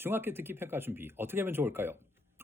중학교 듣기 평가 준비 어떻게 하면 좋을까요?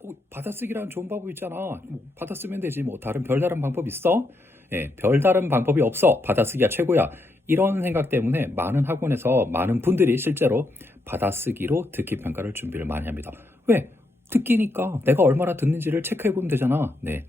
오, 받아쓰기라는 좋은 방법 있잖아. 뭐, 받아쓰면 되지. 뭐 다른 별다른 방법 있어? 예, 별다른 방법이 없어. 받아쓰기가 최고야. 이런 생각 때문에 많은 학원에서 많은 분들이 실제로 받아쓰기로 듣기 평가를 준비를 많이 합니다. 왜? 듣기니까 내가 얼마나 듣는지를 체크해 보면 되잖아. 네.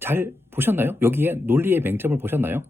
잘 보셨나요? 여기에 논리의 맹점을 보셨나요?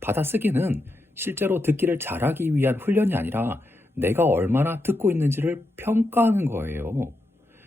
받아쓰기는 실제로 듣기를 잘하기 위한 훈련이 아니라 내가 얼마나 듣고 있는지를 평가하는 거예요.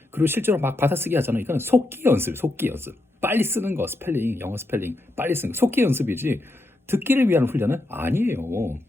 그리고 실제로 막 받아쓰기 하잖아요. 이건 속기 연습, 속기 연습. 빨리 쓰는 거, 스펠링, 영어 스펠링, 빨리 쓰는 거, 속기 연습이지 듣기를 위한 훈련은 아니에요.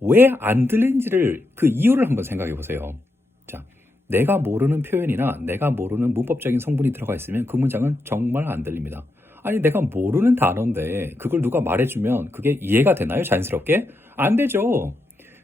왜 안 들리는지를 그 이유를 한번 생각해 보세요. 자, 내가 모르는 표현이나 내가 모르는 문법적인 성분이 들어가 있으면 그 문장은 정말 안 들립니다. 아니, 내가 모르는 단어인데 그걸 누가 말해주면 그게 이해가 되나요? 자연스럽게? 안 되죠.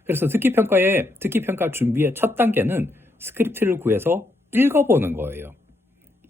그래서 듣기 평가의 듣기 평가 준비의 첫 단계는 스크립트를 구해서 읽어보는 거예요.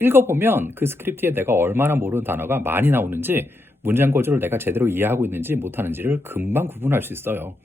읽어보면 그 스크립트에 내가 얼마나 모르는 단어가 많이 나오는지 문장 구조를 내가 제대로 이해하고 있는지 못하는지를 금방 구분할 수 있어요.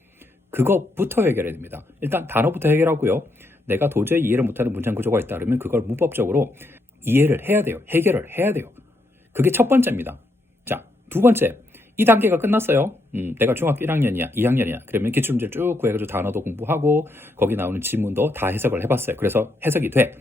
그것부터 해결해야 됩니다. 일단 단어부터 해결하고요. 내가 도저히 이해를 못하는 문장 구조가 있다 그러면 그걸 문법적으로 이해를 해야 돼요. 해결을 해야 돼요. 그게 첫 번째입니다. 자, 두 번째. 이 단계가 끝났어요. 음, 내가 중학교 1학년이야, 2학년이야. 그러면 기출문제를 쭉 구해가지고 단어도 공부하고 거기 나오는 지문도 다 해석을 해봤어요. 그래서 해석이 돼.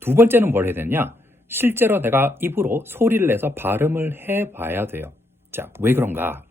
두 번째는 뭘 해야 되냐? 실제로 내가 입으로 소리를 내서 발음을 해봐야 돼요. 자, 왜 그런가?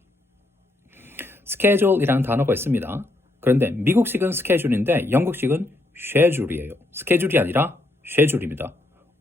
schedule이라는 단어가 있습니다. 그런데 미국식은 schedule인데 영국식은 schedule이에요. schedule이 아니라 schedule입니다.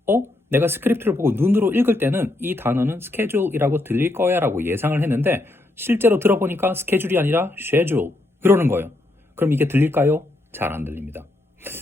어? 내가 스크립트를 보고 눈으로 읽을 때는 이 단어는 schedule이라고 들릴 거야 라고 예상을 했는데 실제로 들어보니까 schedule이 아니라 schedule 그러는 거예요. 그럼 이게 들릴까요? 잘 안 들립니다.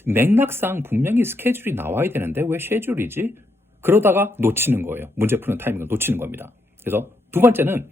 맥락상 분명히 스케줄이 나와야 되는데 왜 쉐줄이지? 그러다가 놓치는 거예요. 문제 푸는 타이밍을 놓치는 겁니다. 그래서 두 번째는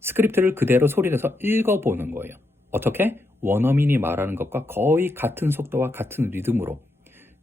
스크립트를 그대로 소리내서 읽어보는 거예요. 어떻게? 원어민이 말하는 것과 거의 같은 속도와 같은 리듬으로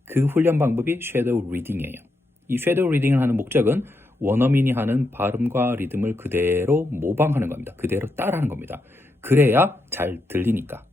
그 훈련 방법이 섀도우 리딩이에요. 이 섀도우 리딩을 하는 목적은 원어민이 하는 발음과 리듬을 그대로 모방하는 겁니다. 그대로 따라하는 겁니다. 그래야 잘 들리니까.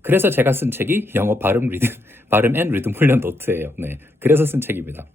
그래서 제가 쓴 책이 영어 발음 리듬, 발음 앤 리듬 훈련 노트예요. 네. 그래서 쓴 책입니다.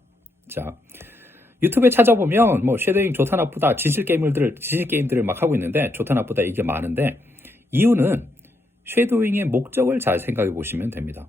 자. 유튜브에 찾아보면 뭐 쉐도잉 좋다 나쁘다 진실 게임들을 진실 게임들을 막 하고 있는데 좋다 나쁘다 이게 많은데 이유는 쉐도잉의 목적을 잘 생각해 보시면 됩니다.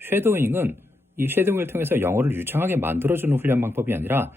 쉐도잉은 이 쉐도잉을 통해서 영어를 유창하게 만들어주는 훈련 방법이 아니라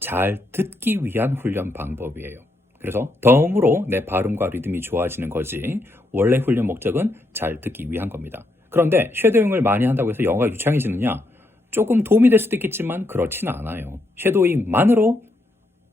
잘 듣기 위한 훈련 방법이에요. 그래서 덤으로 내 발음과 리듬이 좋아지는 거지 원래 훈련 목적은 잘 듣기 위한 겁니다. 그런데 쉐도잉을 많이 한다고 해서 영어가 유창해지느냐? 조금 도움이 될 수도 있겠지만 그렇지는 않아요. 쉐도잉만으로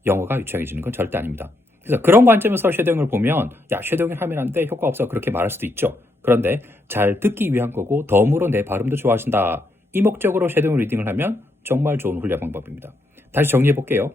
영어가 유창해지는 건 절대 아닙니다. 그래서 그런 관점에서 쉐도잉을 보면 야 쉐도잉을 하면 안 돼 효과 없어 그렇게 말할 수도 있죠. 그런데 잘 듣기 위한 거고 덤으로 내 발음도 좋아진다. 이 목적으로 쉐도잉 리딩을 하면 정말 좋은 훈련 방법입니다. 다시 정리해 볼게요.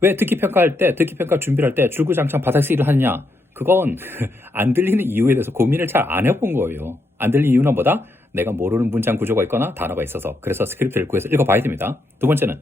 왜 듣기 평가할 때, 듣기 평가 준비할 때 줄구장창 받아쓰기를 하느냐? 그건 안 들리는 이유에 대해서 고민을 잘 안 해본 거예요. 안 들리는 이유는 뭐다? 내가 모르는 문장 구조가 있거나 단어가 있어서 그래서 스크립트를 구해서 읽어봐야 됩니다. 두 번째는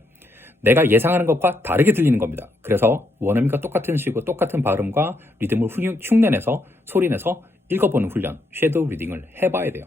내가 예상하는 것과 다르게 들리는 겁니다. 그래서 원어민과 똑같은 식으로 똑같은 발음과 리듬을 흉내내서 소리내서 읽어보는 훈련, 섀도우 리딩을 해봐야 돼요.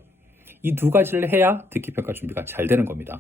이 두 가지를 해야 듣기 평가 준비가 잘 되는 겁니다.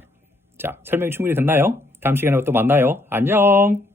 자, 설명이 충분히 됐나요? 다음 시간에 또 만나요. 안녕!